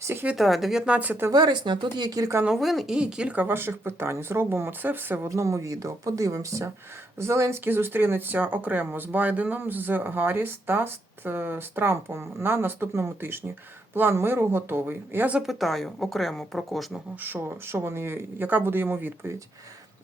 Всіх вітаю. 19 вересня. Тут є кілька новин і кілька ваших питань. Зробимо це все в одному відео. Подивимося. Зеленський зустрінеться окремо з Байденом, з Гарріс та з, е, Трампом на наступному тижні. План миру готовий. Я запитаю окремо про кожного, що, що вони, яка буде йому відповідь.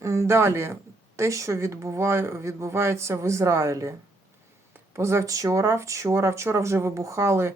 Далі, те, що відбуває, відбувається в Ізраїлі. Позавчора, вчора, вчора вже вибухали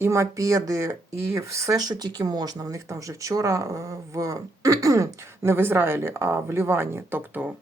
і мопеди, і все, що тільки можна. В них там вже вчора е, в не в Ізраїлі, а в Лівані, тобто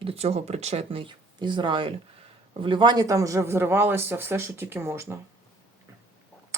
до цього причетний Ізраїль. В Лівані там вже взривалося все, що тільки можна.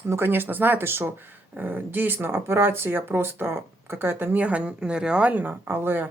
Ну, звісно, знаєте, що е, дійсно операція просто якась мега нереальна, але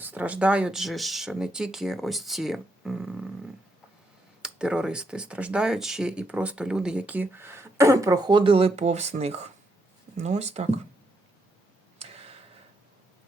страждають же ж не тільки ось ці терористи, страждають ще і просто люди, які проходили повз них. Ну, ось так.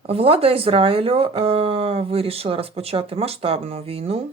Влада Ізраїлю е, вирішила розпочати масштабну війну,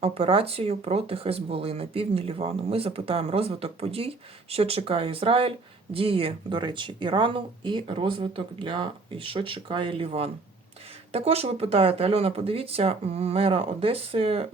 операцію проти Хезболи на півдні Лівану. Ми запитаємо розвиток подій, що чекає Ізраїль, дії, до речі, Ірану і розвиток для і що чекає Ліван. Також ви питаєте, Альона, подивіться, мера Одеси е,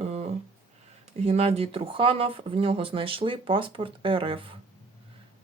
Геннадій Труханов, в нього знайшли паспорт РФ.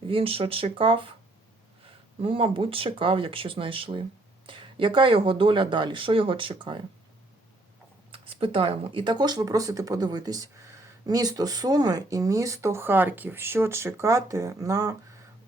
Він що чекав? Ну, мабуть, чекав, якщо знайшли. Яка його доля далі? Що його чекає? Спитаємо. І також ви просите подивитись місто Суми і місто Харків. Що чекати на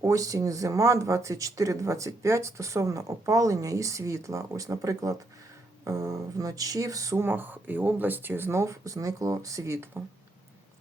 осінь, зима 24-25 стосовно опалення і світла. Ось, наприклад, е, вночі в Сумах і області знов зникло світло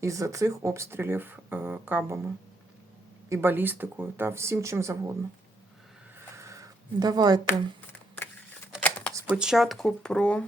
із-за цих обстрілів е, кабами і балістикою та всім чим завгодно. Давайте спочатку про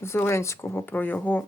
Зеленського, про його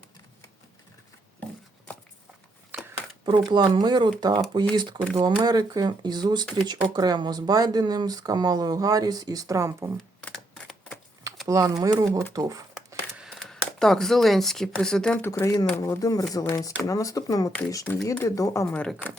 про план миру та поїздку до Америки і зустріч окремо з Байденом, з Камалою Гарріс і з Трампом. План миру готов. Так, Зеленський, президент України Володимир Зеленський, на наступному тижні їде до Америки.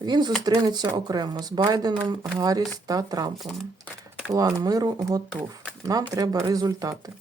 Він зустрінеться окремо з Байденом, Гарріс та Трампом. План миру готов. Нам треба результати.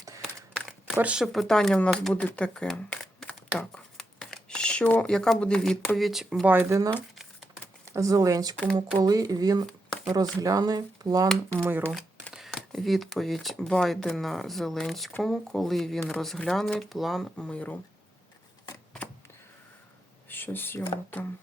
Перше питання в нас буде таке. Так. Що, яка буде відповідь Байдена Зеленському, коли він розгляне план миру? Відповідь Байдена Зеленському, коли він розгляне план миру. Щось йому там.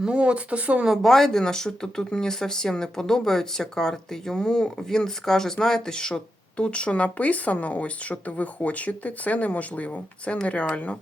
Ну, от стосовно Байдена, що то тут мені зовсім не подобаються карти. Йому він скаже: знаєте, що тут, що написано, ось що ви хочете, це неможливо, це нереально.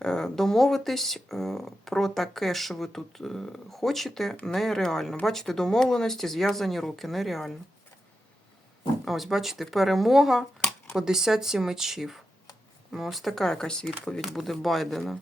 Е, Домовитись е, про таке, що ви тут е, хочете, нереально. Бачите, домовленості, зв'язані руки, нереально. Ось, бачите, перемога по десятці мечів. Ну, ось така якась відповідь буде Байдена.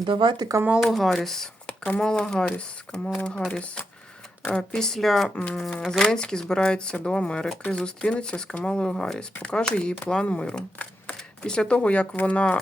Давайте Камалу Гарріс. Камала Гарріс. Камала Гарріс. Е, Після Зеленський збирається до Америки, зустрінеться з Камалою Гарріс, покаже їй план миру. Після того, як вона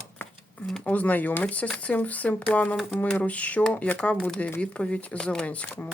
ознайомиться з цим всім планом миру, що, яка буде відповідь Зеленському?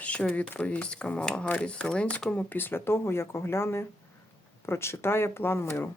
Що відповість Камала Гарріс Зеленському після того, як огляне, прочитає план миру?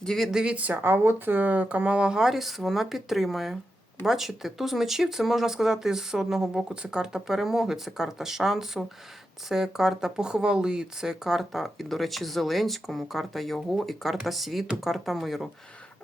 Дивіться, а от е, Камала Гарріс, вона підтримує. Бачите, туз мечів, це можна сказати, з одного боку, це карта перемоги, це карта шансу, це карта похвали, це карта, і, до речі, Зеленському, карта його, і карта світу, карта миру.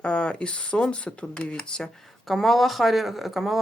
Е, І сонце тут дивіться. Камала,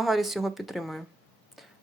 Гарріс його підтримує.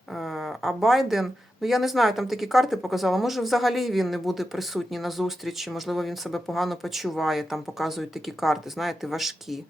Е, А Байден, ну я не знаю, там такі карти показала. Може, взагалі він не буде присутній на зустрічі, можливо, він себе погано почуває. Там показують такі карти, знаєте, важкі.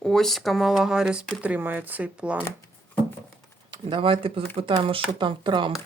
Ось Камала Гарріс підтримає цей план. Давайте запитаємо, що там Трамп.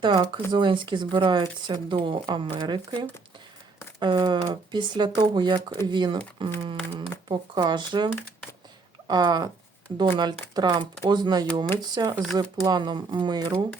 Так, Зеленський збирається до Америки. Е, Після того, як він покаже, Дональд Трамп ознайомиться з планом миру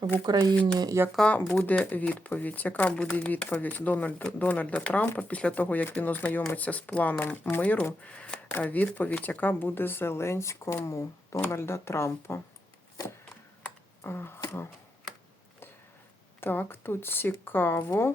в Україні. Яка буде відповідь? Яка буде відповідь Дональда, Дональда Трампа після того, як він ознайомиться з планом миру? Е, Відповідь, яка буде Зеленському Дональда Трампа. Ага. Так, тут цікаво.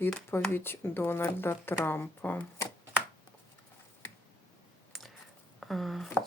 Відповідь Дональда Трампа.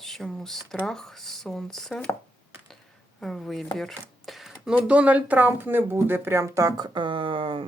Чому страх, сонце, вибір. Ну, Дональд Трамп не буде прям так. Е...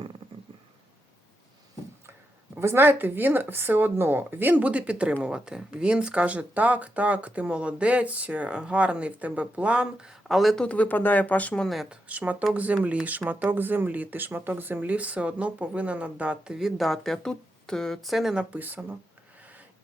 Ви знаєте, він все одно він буде підтримувати. Він скаже: так, так, ти молодець, гарний в тебе план. Але тут випадає паш монет. Шматок землі, шматок землі. Ти шматок землі все одно повинен віддати, віддати. А тут е, це не написано.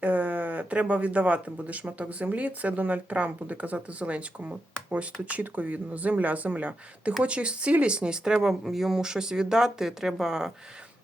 Е, треба віддавати буде шматок землі. Це Дональд Трамп буде казати Зеленському. Ось тут чітко видно: земля, земля. Ти хочеш цілісність, треба йому щось віддати, треба.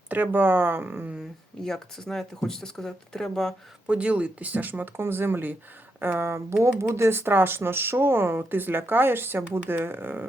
Треба, як це знаєте, хочеться сказати, треба поділитися шматком землі. Е, Бо буде страшно, що ти злякаєшся, буде, е,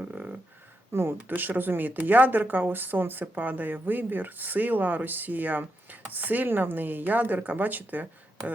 ну, ви ж розумієте, ядерка, ось сонце падає, вибір, сила, Росія сильна, в неї ядерка, бачите,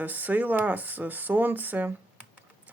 сила, сонце,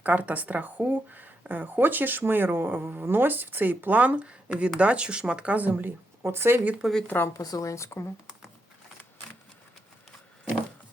карта страху. Е, Хочеш миру, внось в цей план віддачу шматка землі. Оце відповідь Трампа Зеленському.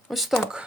Ось так.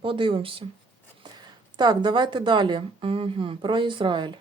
Подивимося. Так, давайте далі. Угу. Про Ізраїль.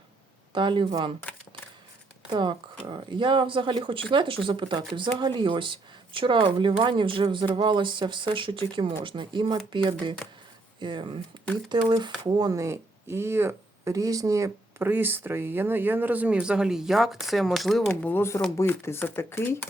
Таліван. Так, е, я взагалі хочу, знаєте, що запитати? Взагалі, ось вчора в Лівані вже взривалося все, що тільки можна. І мопеди, ем, і телефони, і різні пристрої. Я не, я не розумію взагалі, як це можливо було зробити за такий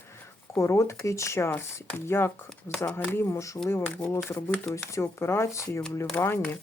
короткий час. Як взагалі можливо було зробити ось цю операцію в Лівані,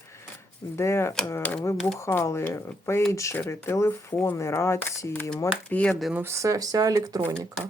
де е, вибухали пейджери, телефони, рації, мопеди, ну все, вся електроніка.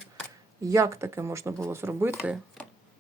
Як таке можна було зробити?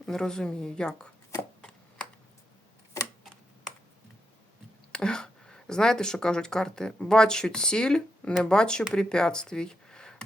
Не розумію, як. Знаєте, що кажуть карти? Бачу ціль, не бачу препятствій.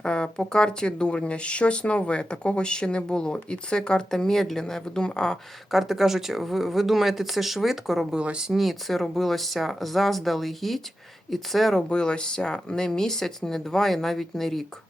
Е, По карті дурня, щось нове, такого ще не було. І це карта медленна. Ви дум... А карти кажуть, ви, ви думаєте, це швидко робилось? Ні, це робилося заздалегідь, і це робилося не місяць, не два і навіть не рік.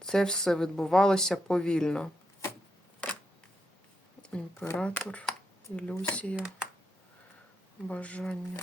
Це все відбувалося повільно. Імператор, ілюзія, бажання.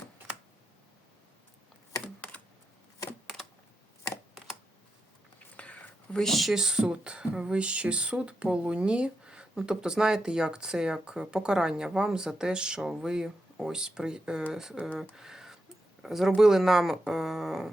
Вищий суд. Вищий суд по луні. Ну, тобто, знаєте, як це як покарання вам за те, що ви ось при, е, е, зробили нам е,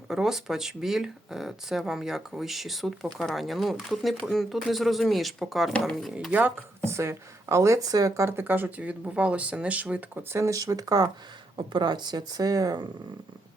розпач, біль. Е, це вам як вищий суд покарання. Ну, тут не, тут не зрозумієш по картам, як це, але це, карти кажуть, відбувалося не швидко. Це не швидка операція, це,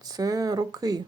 це роки.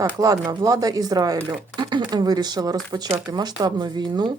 Так, ладно, влада Ізраїлю вирішила розпочати масштабну війну,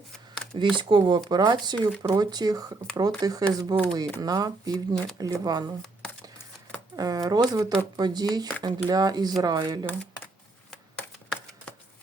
військову операцію проти, проти Хезболи на півдні Лівану. Е, Розвиток подій для Ізраїлю.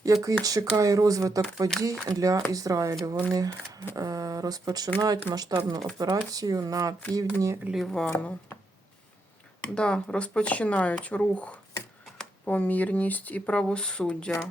Який чекає розвиток подій для Ізраїлю? Вони е, розпочинають масштабну операцію на півдні Лівану. Да, розпочинають рух помірність і правосуддя.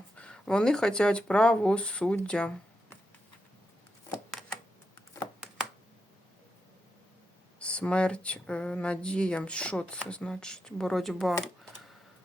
Вони хочуть правосуддя. Смерть е, надіям. Що це значить? Боротьба,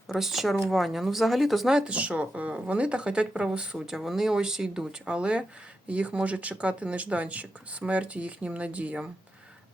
розчарування. Ну, взагалі-то, знаєте що? Е, Вони та хочуть правосуддя. Вони ось йдуть, але їх може чекати нежданчик, смерть їхнім надіям.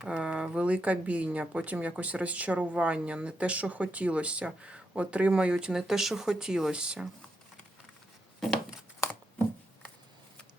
Е, Велика бійня, потім якось розчарування, не те, що хотілося отримають не те, що хотілося.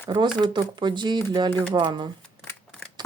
Розвиток подій для Лівану.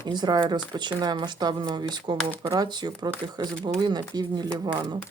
Ізраїль розпочинає масштабну військову операцію проти Хезболи на півдні Лівану.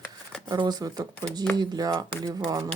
Розвиток подій для Лівану.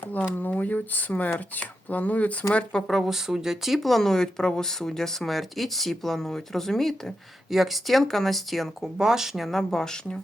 Планують смерть. Планують смерть по правосуддя. Ті планують правосуддя, смерть, і ці планують. Розумієте? Як стінка на стінку, башня на башню.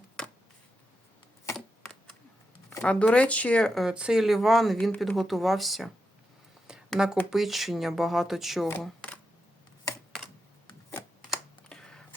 А до речі, е, цей Ліван він підготувався. Накопичення багато чого.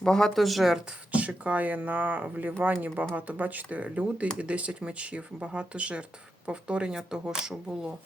Багато жертв чекає на в Лівані. Багато, бачите, люди і 10 мечів, багато жертв. Повторення того, що було.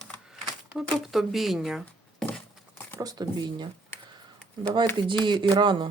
Ну, тобто бійня. Просто бійня. Давайте дії Ірану.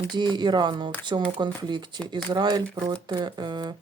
Дії Ірану в цьому конфлікті. Ізраїль проти е.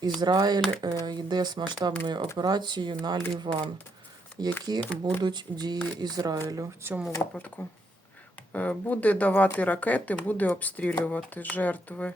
Ізраїль е, йде з масштабною операцією на Ліван. Які будуть дії Ізраїлю в цьому випадку? Е, Буде давати ракети, буде обстрілювати жертви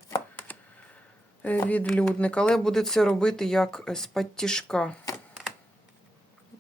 е, відлюдник, але буде це робити як з-під тяжка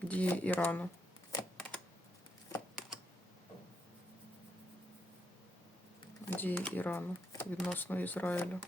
дії Ірану. Дії Ірану відносно Ізраїлю.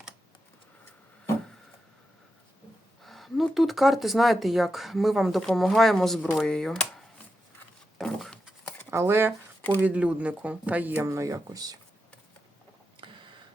Ну, тут карти, знаєте, як ми вам допомагаємо зброєю. Так. Але по відлюднику таємно якось.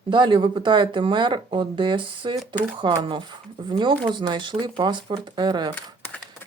Далі ви питаєте мер Одеси Труханов. В нього знайшли паспорт РФ,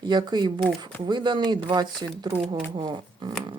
який був виданий 22-го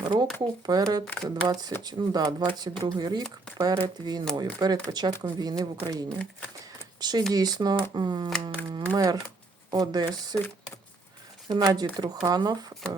року перед 20, ну да, 22 рік перед війною, перед початком війни в Україні. Чи дійсно мер Одеси Геннадій Труханов е,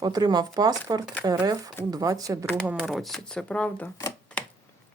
отримав паспорт РФ у 22-му році? Це правда?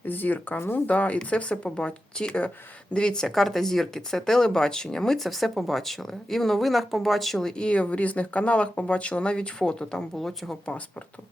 Зірка, ну да, і це все побачили. Дивіться, карта зірки це телебачення. Ми це все побачили. І в новинах побачили, і в різних каналах побачили. Навіть фото там було цього паспорту.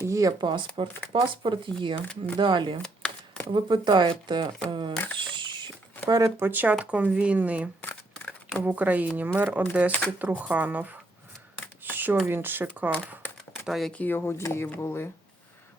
Є паспорт. Паспорт є. Далі. Ви питаєте, е, перед початком війни в Україні мер Одеси Труханов. Що він чекав та які його дії були?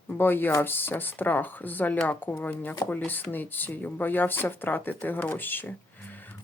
Боявся, страх, залякування колісницею, боявся втратити гроші.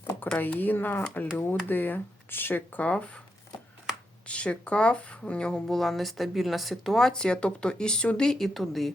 Україна, люди, чекав, чекав, у нього була нестабільна ситуація, тобто і сюди, і туди.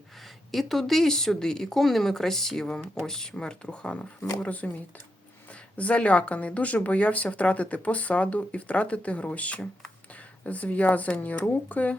І туди, і сюди, і кумним, і красивим. Ось мер Труханов. Ну, ви розумієте. Заляканий, дуже боявся втратити посаду і втратити гроші. Зв'язані руки.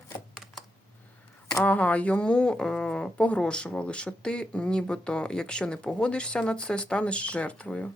Ага, йому е, погрожували, що ти нібито, якщо не погодишся на це, станеш жертвою.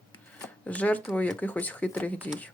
Жертвою якихось хитрих дій.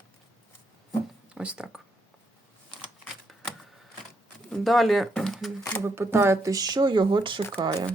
Ось так. Далі ви питаєте, що його чекає.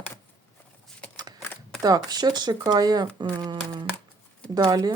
Так, що чекає м, далі?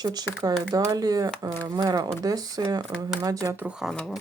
Що чекає далі е, мера Одеси е, Геннадія Труханова?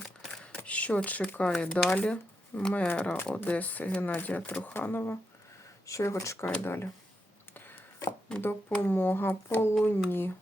Що чекає далі мера Одеси Геннадія Труханова? Що його чекає далі? Допомога по луні.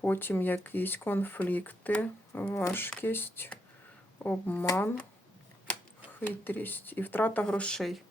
Потім якісь конфлікти, важкість, обман, хитрість і втрата грошей.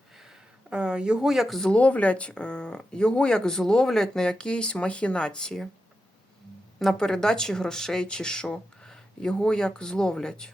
Е, Його як зловлять, його як зловлять на якійсь махінації, на передачі грошей чи що. Його як зловлять.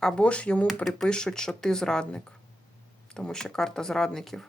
Або ж йому припишуть, що ти зрадник, тому що карта зрадників.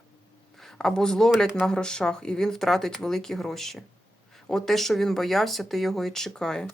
Або зловлять на грошах, і він втратить великі гроші. От те, що він боявся, ти його і чекає.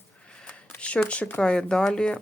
Що чекає далі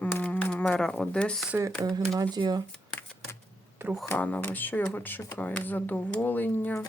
мера Одеси Геннадія Труханова? Що його чекає? Задоволення.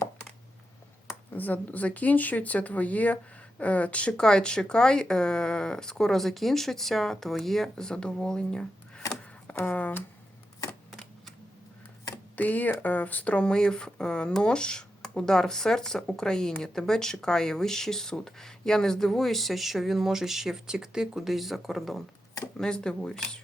Закінчується твоє. Е, Чекай, чекай, е, скоро закінчиться твоє задоволення. Е, Ти встромив нож, удар в серце Україні. Тебе чекає вищий суд. Я не здивуюся, що він може ще втікти кудись за кордон. Не здивуюсь.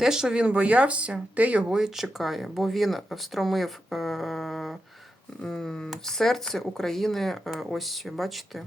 Те, що він боявся, те його і чекає, бо він встромив е, в серце України, е, ось, бачите,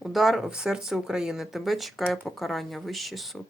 удар в серце України. Тебе чекає покарання, вищий суд.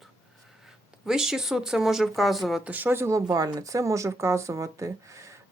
Вищий суд це може вказувати щось глобальне, це може вказувати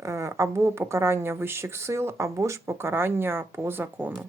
Е, Або покарання вищих сил, або ж покарання по закону.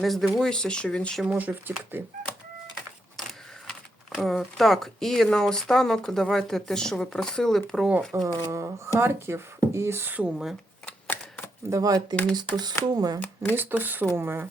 Не здивуюся, що він ще може втікти. Е, Так, і наостанок давайте те, що ви просили про е, Харків і Суми. Давайте місто Суми. Місто Суми.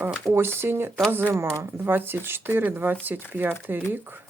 Е, Осінь та зима. 24-25 рік.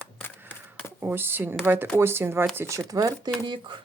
Осінь. Давайте осінь 24 рік.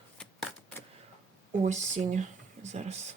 Осінь. Зараз.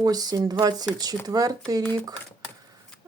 Осінь 24 рік.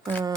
Е,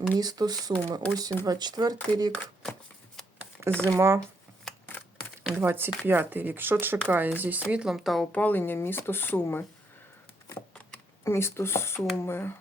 Місто Суми. Осінь 24 рік. Зима 25 рік. Що чекає зі світлом та опаленням місто Суми? Місто Суми.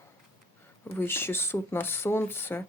Вищий суд на сонце.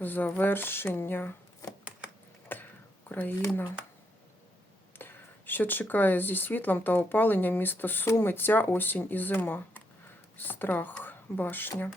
Завершення. Україна. Що чекає зі світлом та опаленням місто Суми, ця осінь і зима. Страх, башня.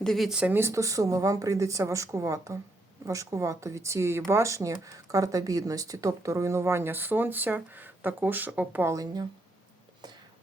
Дивіться, місто Суми, вам прийдеться важкувато. Важкувато від цієї башні карта бідності, тобто руйнування сонця, також опалення.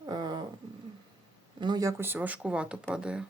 Е, ну, якось важкувато падає.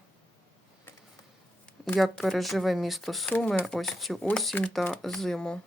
Як переживе місто Суми ось цю осінь та зиму?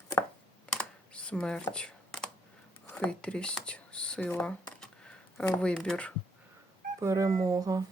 Смерть, хитрість, сила, вибір, перемога.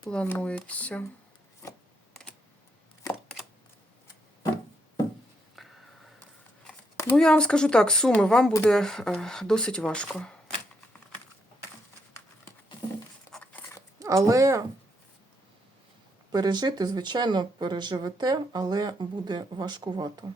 Планується. Ну, я вам скажу так, суми вам буде е, досить важко. Але пережити, звичайно, переживете, але буде важкувато.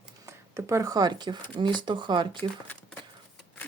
Тепер Харків, місто Харків.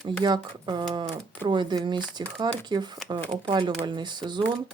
Як е, пройде в місті Харків е, опалювальний сезон,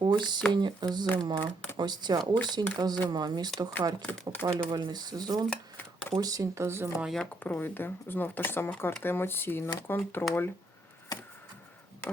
осінь, зима. Ось ця осінь та зима. Місто Харків, опалювальний сезон, осінь та зима. Як пройде? Знов та ж сама карта емоційна, контроль.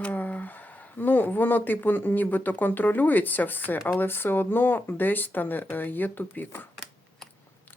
Е, ну, воно, типу, нібито контролюється все, але все одно десь там є тупік.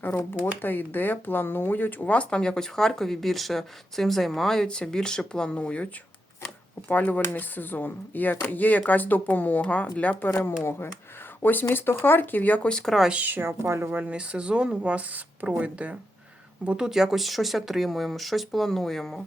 Робота йде, планують. У вас там якось в Харкові більше цим займаються, більше планують. Опалювальний сезон. Є, якась допомога для перемоги. Ось місто Харків якось краще опалювальний сезон у вас пройде. Бо тут якось щось отримуємо, щось плануємо.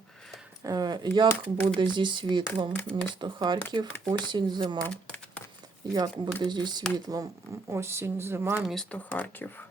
Е, Як буде зі світлом місто Харків, осінь, зима? Як буде зі світлом осінь, зима, місто Харків?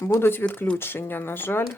Будуть відключення, на жаль.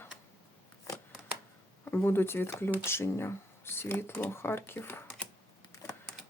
Будуть відключення. Світло, Харків.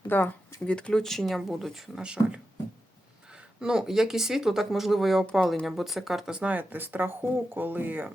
Да, відключення будуть, на жаль. Ну, як і світло, так можливо і опалення, бо це карта, знаєте, страху, коли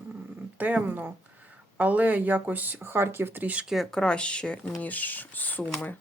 темно. Але якось Харків трішки краще, ніж Суми.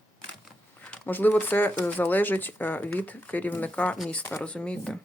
Можливо, це е, залежить е, від керівника міста, розумієте?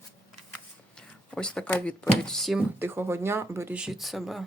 Ось така відповідь. Всім тихого дня, бережіть себе.